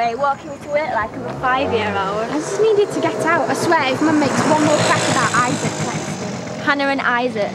you anyway, walking me to work like I'm a five-year-old? I just needed to get out. I swear, if Mum makes one more crack about Isaac Lexton. Hannah and Isaac.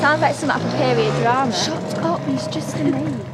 Sounds like some out of a period drama. Shut up, he's just a mate.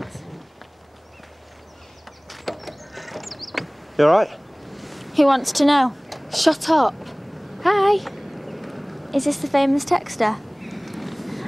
You alright? Who wants to know? Shut up. Hi. Is this the famous texter?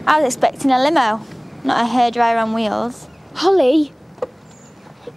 I was expecting a limo, not a hairdryer on wheels. Holly,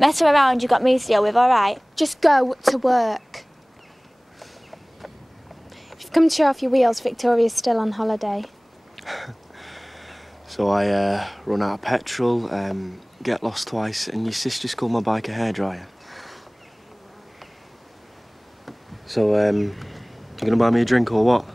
Mess her around, you've got me to deal with, alright? just go to work. If you've come to show off your wheels, Victoria's still on holiday. So I uh, run out of petrol, um, get lost twice, and your sister's called my bike a hairdryer. So, um, you gonna buy me a drink or what?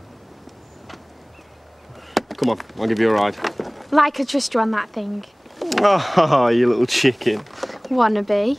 Come on, I'll give you a ride. Like I trust you on that thing. Oh, you little chicken. Wannabe.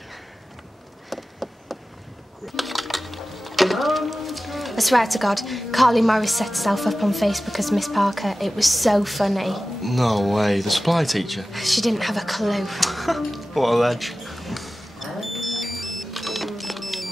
I swear to God, Carly Morris set herself up on Facebook as Miss Parker. It was so funny. No way, the supply teacher. She didn't have a clue. What a ledge.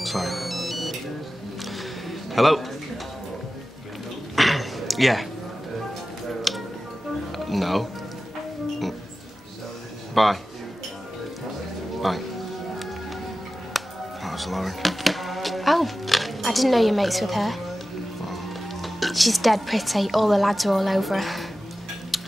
Sorry. Hello? yeah. No. Mm. Bye. Bye. That was Lauren. Oh, I didn't know you're mates with her. She's dead pretty. All the lads are all over her.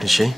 Is she?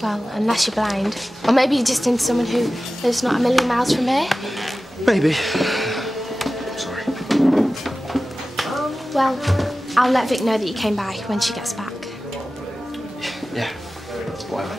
Well, unless you're blind. Or maybe you're just into someone who lives not a million miles from here. Maybe. Sorry. Well, I'll let Vic know that you came by when she gets back. Yeah. Whatever.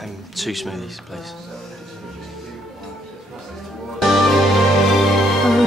Um, two smoothies, please.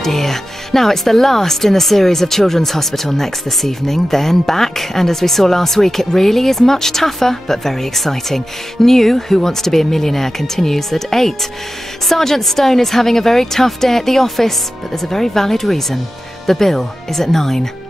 Dear. Now it's the last in the series of Children's Hospital next this evening, then back, and as we saw last week, it really is much tougher, but very exciting. New Who Wants to Be a Millionaire continues at 8. Sergeant Stone is having a very tough day at the office, but there's a very valid reason. The bill is at 9.